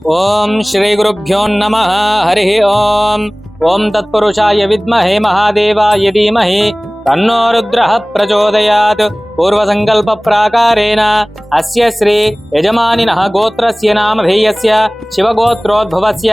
ఓం శ్రీ గురుభ్యో నమ హరి ఓం ఓం తత్పురుషాయ విద్మహే మహాదేవాయ ధీమహి తన్నో రుద్ర ప్రచోదయాత్ పూర్వసంకల్ప ప్రాకారేణ అస్య శ్రీ యజమానినః గోత్రస్య నామధేయస్య శివగోత్రోద్భవస్య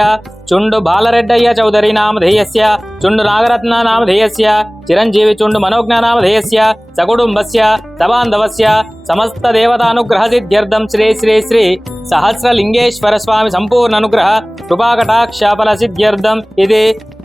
చుండు బాలరెడ్డయ్య చౌదరి నామధేయస్య చుండు నాగరత్న నామధేయస్య చిరంజీవి చుండు మనోజ్ఞ నామధేయస్య సకుటుంబస్య సబాంధవస్య సమస్త దేవతానుగ్రహ సిద్ధ్యర్థం శ్రీ శ్రీ శ్రీ సహస్రలింగేశ్వర స్వామి సంపూర్ణ అనుగ్రహ కృపాకటాక్షఫల సిద్ధ్యర్థం ఇది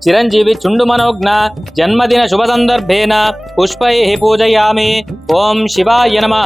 చిరంజీవి చుండు మనోజ్ఞ జన్మదిన శుభ సందర్భేన పుష్పై పూజయామి ఓం శివాయ నమ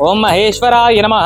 ఓం మహేశ్వరాయ నమ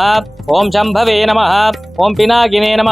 ఓం శంభవే నమ. ఓం పినాకినే నమ.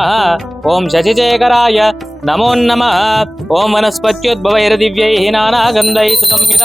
ఓం శశిశేఖరాయ నమో నమ. ఓం వనస్పత్యుద్భవైర్దివ్యై నానాగంధై సుసంయుత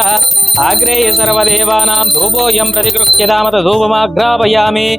ఆగ్రేయ సర్వదేవానాం ధూపోయం ప్రతిగృహ్యతామత ధూపమాఘ్రాపయామి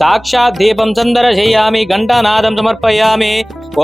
సాక్షాత్ దీపం సందర్శయామి ఘంటానాదం సమర్పయామి.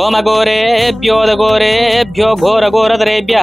ఓమఘోరేభ్యోదఘోరేభ్యో ఘోరఘోరతరేభ్య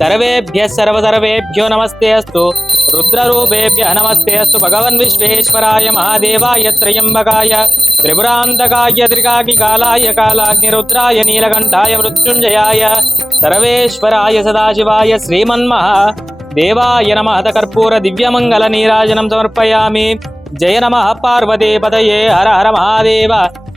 సర్వేభ్య సర్వసర్వేభ్యో నమస్తే అస్తు. రుద్రరూపేభ్య నమస్తే అస్తు భగవన్ విశ్వేశ్వరాయ మహాదేవాయ త్రయంబకాయ. త్రిపురాంతకాయ త్రికాకికాలాయ కాలాగ్నిరుద్రాయ నీలకంఠాయ మృత్యుంజయాయ. సర్వేశ్వరాయ సదాశివాయ శ్రీమన్మహా దేవాయ నమ. హతకర్పూర దివ్యమంగళ నీరాజనం సమర్పయామి. జయ నమ పార్వతీ పదయే హర హర మహాదేవ.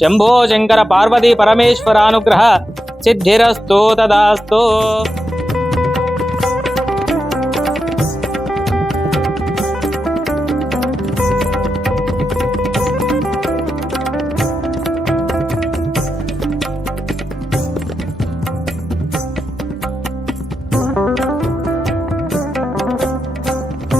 శంభో శంకర పార్వతీ పరమేశ్వరానుగ్రహ. సిద్ధిరస్తు తదాస్తు.